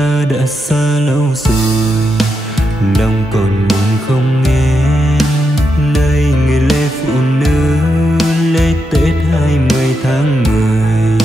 ta đã xa lâu rồi, lòng còn buồn không nghe. Nơi người lê phụ nữ lê tết hai mươi tháng mười.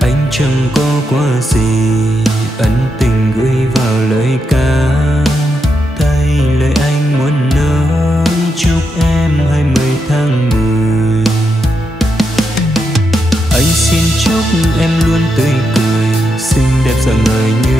Anh chẳng có quá gì, ân tình gửi vào lời ca. Tay lời anh muốn nói, chúc em hai mươi tháng mười. Anh xin chúc em luôn tươi cười, xinh đẹp dạng người như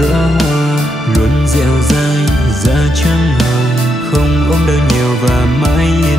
đóa hoa luôn dịu dàng da trắng hồng, không ôm đau nhiều và mãi yêu